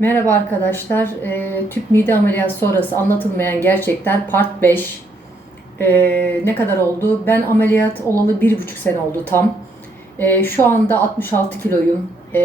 Merhaba arkadaşlar. E, tüp mide ameliyatı sonrası anlatılmayan gerçekler part 5. E, ne kadar oldu? Ben ameliyat olalı bir buçuk sene oldu tam. E, şu anda 66 kiloyum. E,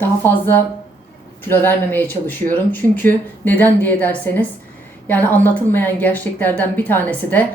daha fazla kilo vermemeye çalışıyorum. Çünkü neden diye derseniz yani anlatılmayan gerçeklerden bir tanesi de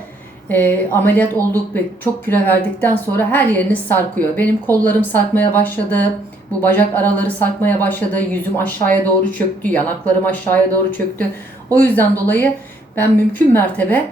e, ameliyat olduk ve çok kilo verdikten sonra her yeriniz sarkıyor. Benim kollarım sarkmaya başladı. Bu bacak araları sarkmaya başladı. Yüzüm aşağıya doğru çöktü. Yanaklarım aşağıya doğru çöktü. O yüzden dolayı ben mümkün mertebe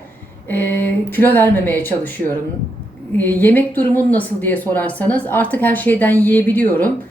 e, kilo vermemeye çalışıyorum. E, yemek durumun nasıl diye sorarsanız artık her şeyden yiyebiliyorum.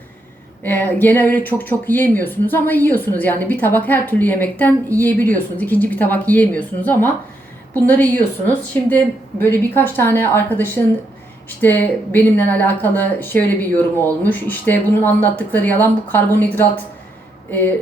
E, gene öyle çok çok yiyemiyorsunuz ama yiyorsunuz yani bir tabak her türlü yemekten yiyebiliyorsunuz. İkinci bir tabak yiyemiyorsunuz ama bunları yiyorsunuz. Şimdi böyle birkaç tane arkadaşın işte benimle alakalı şöyle bir yorumu olmuş. İşte bunun anlattıkları yalan bu karbonhidrat e,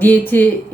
diyeti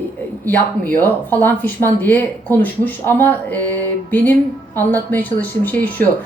yapmıyor falan fişman diye konuşmuş. Ama e, benim anlatmaya çalıştığım şey şu.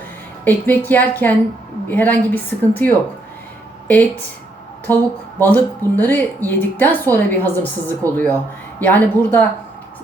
Ekmek yerken herhangi bir sıkıntı yok. Et, tavuk, balık bunları yedikten sonra bir hazımsızlık oluyor. Yani burada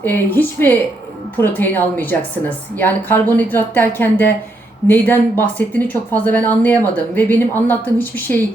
e, hiçbir protein almayacaksınız. Yani karbonhidrat derken de neyden bahsettiğini çok fazla ben anlayamadım ve benim anlattığım hiçbir şey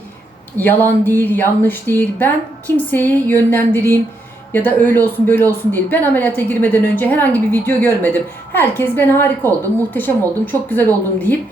yalan değil, yanlış değil. Ben kimseyi yönlendireyim ya da öyle olsun böyle olsun değil. Ben ameliyata girmeden önce herhangi bir video görmedim. Herkes ben harika oldum, muhteşem oldum, çok güzel oldum deyip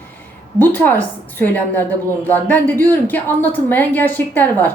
bu tarz söylemlerde bulundular. Ben de diyorum ki anlatılmayan gerçekler var.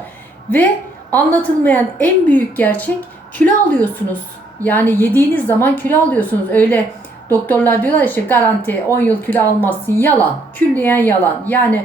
Ve anlatılmayan en büyük gerçek kilo alıyorsunuz. Yani yediğiniz zaman kilo alıyorsunuz. Öyle doktorlar diyorlar işte garanti 10 yıl kilo almazsın. Yalan. Külliyen yalan. Yani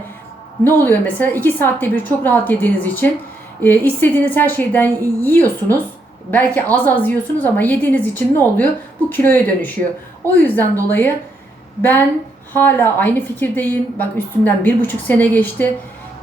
ne oluyor mesela 2 saatte bir çok rahat yediğiniz için e, istediğiniz her şeyden yiyorsunuz. Belki az az yiyorsunuz ama yediğiniz için ne oluyor? Bu kiloya dönüşüyor. O yüzden dolayı ben hala aynı fikirdeyim. Bak üstünden bir buçuk sene geçti.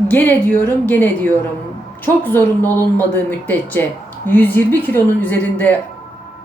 Gene diyorum, gene diyorum. Çok zorunlu olunmadığı müddetçe 120 kilonun üzerinde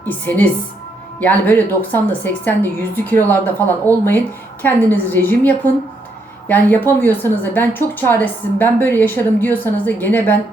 iseniz yani böyle 90'lı 80'li 100'lü kilolarda falan olmayın. Kendiniz rejim yapın. Yani yapamıyorsanız da ben çok çaresizim ben böyle yaşarım diyorsanız da gene ben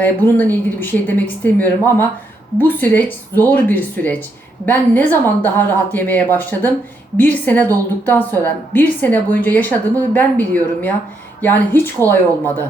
e, bununla ilgili bir şey demek istemiyorum ama bu süreç zor bir süreç. Ben ne zaman daha rahat yemeye başladım? Bir sene dolduktan sonra bir sene boyunca yaşadığımı ben biliyorum ya. Yani hiç kolay olmadı.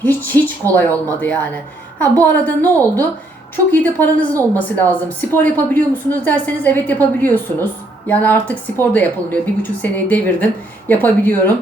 Hiç hiç kolay olmadı yani. Ha bu arada ne oldu? Çok iyi de paranızın olması lazım. Spor yapabiliyor musunuz derseniz evet yapabiliyorsunuz. Yani artık spor da yapılıyor. Bir buçuk seneyi devirdim. Yapabiliyorum.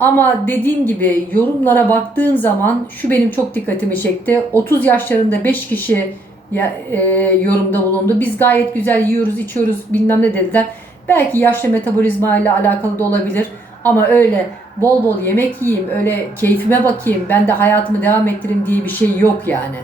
Ama dediğim gibi yorumlara baktığın zaman şu benim çok dikkatimi çekti. 30 yaşlarında 5 kişi ya, e, yorumda bulundu. Biz gayet güzel yiyoruz, içiyoruz bilmem ne dediler. Belki yaşlı metabolizma ile alakalı da olabilir. Ama öyle bol bol yemek yiyeyim, öyle keyfime bakayım, ben de hayatımı devam ettireyim diye bir şey yok yani.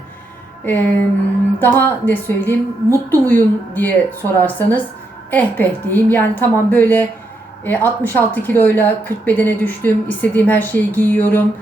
Ee, daha ne söyleyeyim, mutlu muyum diye sorarsanız eh peh diyeyim. Yani tamam böyle e, 66 kiloyla 40 bedene düştüm, istediğim her şeyi giyiyorum.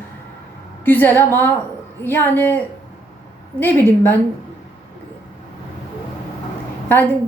Güzel ama yani ne bileyim ben yani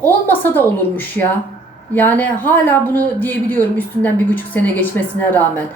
olmasa da olurmuş ya. Yani hala bunu diyebiliyorum üstünden bir buçuk sene geçmesine rağmen.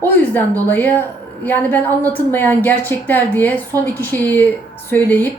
O yüzden dolayı yani ben anlatılmayan gerçekler diye son iki şeyi söyleyip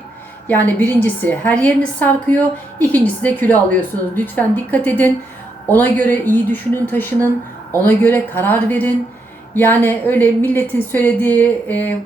yani birincisi her yeriniz sarkıyor. ikincisi de kilo alıyorsunuz. Lütfen dikkat edin. Ona göre iyi düşünün taşının. Ona göre karar verin. Yani öyle milletin söylediği e,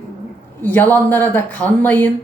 yalanlara da kanmayın.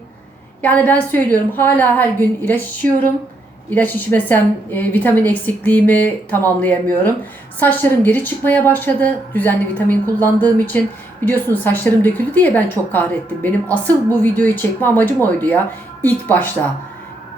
Yani ben söylüyorum hala her gün ilaç içiyorum. İlaç içmesem e, vitamin eksikliğimi tamamlayamıyorum. Saçlarım geri çıkmaya başladı. Düzenli vitamin kullandığım için. Biliyorsunuz saçlarım döküldü diye ben çok kahrettim. Benim asıl bu videoyu çekme amacım oydu ya. İlk başta.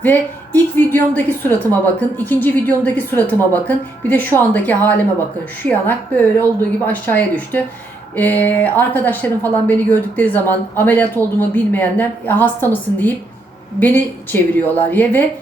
Ve ilk videomdaki suratıma bakın. ikinci videomdaki suratıma bakın. Bir de şu andaki halime bakın. Şu yanak böyle olduğu gibi aşağıya düştü. Ee, arkadaşlarım falan beni gördükleri zaman ameliyat olduğumu bilmeyenler ya hasta mısın deyip beni çeviriyorlar ya ve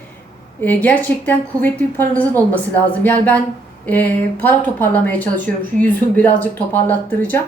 e, gerçekten kuvvetli bir paranızın olması lazım. Yani ben e, para toparlamaya çalışıyorum. Şu yüzümü birazcık toparlattıracağım.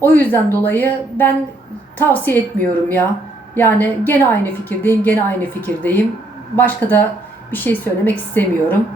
O yüzden dolayı ben tavsiye etmiyorum ya. Yani gene aynı fikirdeyim, gene aynı fikirdeyim. Başka da bir şey söylemek istemiyorum.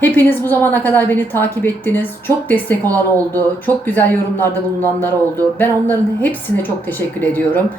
Hepiniz bu zamana kadar beni takip ettiniz. Çok destek olan oldu. Çok güzel yorumlarda bulunanlar oldu. Ben onların hepsine çok teşekkür ediyorum.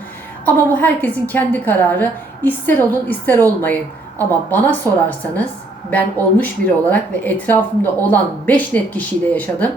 Ama bu herkesin kendi kararı. İster olun ister olmayın. Ama bana sorarsanız ben olmuş biri olarak ve etrafımda olan 5 net kişiyle yaşadım.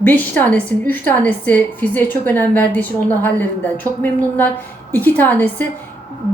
5 tanesinin 3 tanesi fiziğe çok önem verdiği için onların hallerinden çok memnunlar. 2 tanesi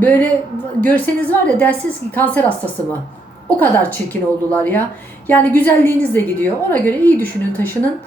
böyle görseniz var ya dersiniz ki kanser hastası mı? O kadar çirkin oldular ya. Yani güzelliğiniz de gidiyor. Ona göre iyi düşünün taşının.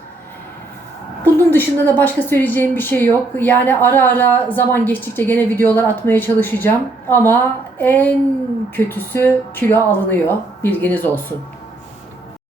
Bunun dışında da başka söyleyeceğim bir şey yok. Yani ara ara zaman geçtikçe gene videolar atmaya çalışacağım. Ama en kötüsü kilo alınıyor. Bilginiz olsun.